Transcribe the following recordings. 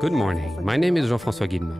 Good morning. My name is Jean-François Guillemot.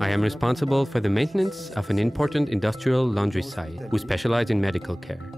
I am responsible for the maintenance of an important industrial laundry site who specialize in medical care.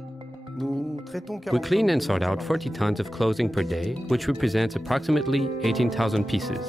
We clean and sort out 40 tons of clothing per day, which represents approximately 18,000 pieces.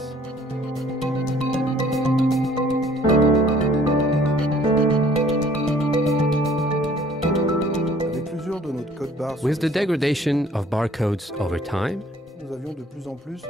With the degradation of barcodes over time,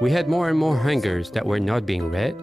we had more and more hangers that were not being read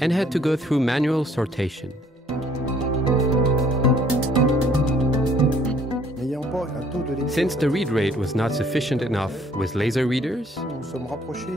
and had to go through manual sortation. Since the read rate was not sufficient enough with laser readers,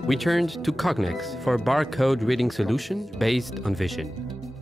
we turned to Cognex for a barcode reading solution based on vision.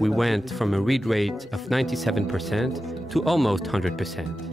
We went from a read rate of 97% to almost 100%.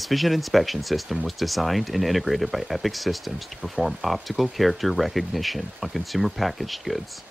This vision inspection system was designed and integrated by Epic Systems to perform optical character recognition on consumer packaged goods.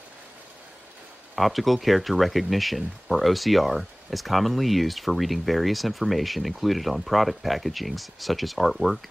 Optical character recognition, or OCR, is commonly used for reading various information included on product packagings such as artwork,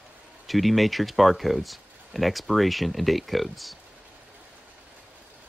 2D matrix barcodes, and expiration and date codes.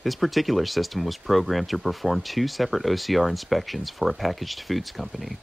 This particular system was programmed to perform two separate OCR inspections for a packaged foods company.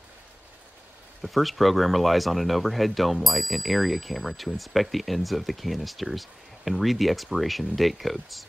The first program relies on an overhead dome light and area camera to inspect the ends of the canisters and read the expiration and date codes.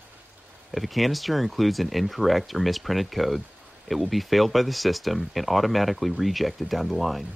If a canister includes an incorrect or misprinted code, it will be failed by the system and automatically rejected down the line.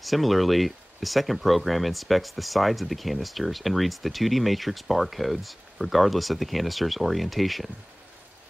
Similarly, the second program inspects the sides of the canisters and reads the 2D matrix barcodes, regardless of the canister's orientation.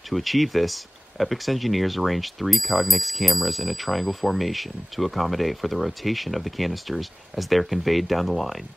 To achieve this, Epic's engineers arranged three Cognex cameras in a triangle formation to accommodate for the rotation of the canisters as they're conveyed down the line.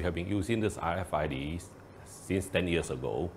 We have been using this RFID since 10 years ago,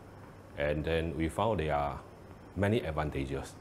and then we found there are many advantages.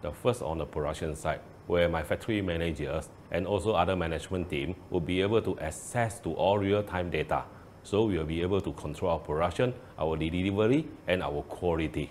The first on the production side, where my factory managers and also other management team will be able to access to all real-time data. So we will be able to control our production, our delivery, and our quality.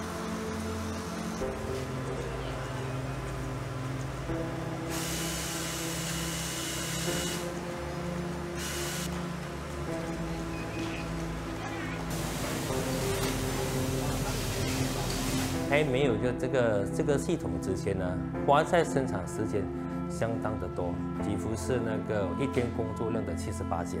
还没有就这个这个系统之前呢，花在生产时间相当的多，几乎是那个一天工作量的七十八件。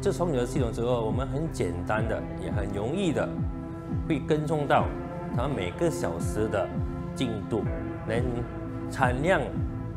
自从有了系统之后，我们很简单的，也很容易的，会跟踪到它每个小时的进度，连产量，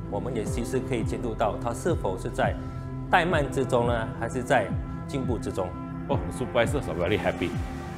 我们也其实可以监督到它是否是在怠慢之中呢，还是在进步之中。哦 supervisor very happy.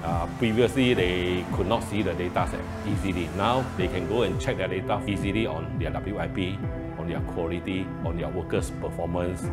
Uh, previously, they could not see the data set easily. Now, they can go and check their data easily on their WIP, on their quality, on their workers' performance,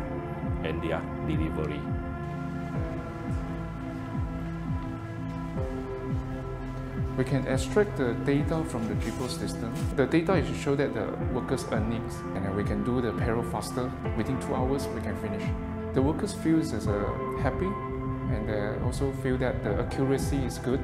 and their delivery. We can extract the data from the GPRO system. The data is to show that the workers' earnings, and then we can do the payroll faster. Within two hours, we can finish. The workers feel as uh, happy, and uh, also feel that the accuracy is good.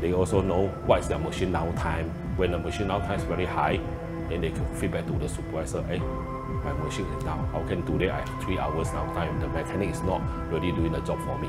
They also know what is their machine downtime. When the machine downtime is very high, then they can feedback to the supervisor, hey, my machine is down. How can today I have three hours downtime? The mechanic is not really doing the job for me.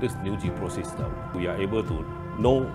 this new GPRO system, we are able to know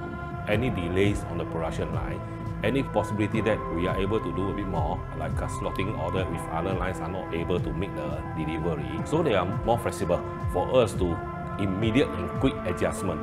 any delays on the production line, any possibility that we are able to do a bit more, like a slotting order if other lines are not able to make the delivery. So they are more flexible for us to immediate and quick adjustment.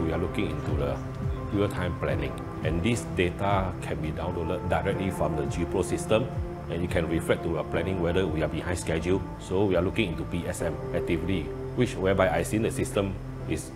We are looking into the real-time planning and this data can be downloaded directly from the GPRO system and you can reflect to our planning whether we are behind schedule. So we are looking into PSM actively which whereby I see the system is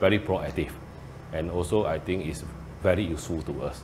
very proactive and also I think is very useful to us.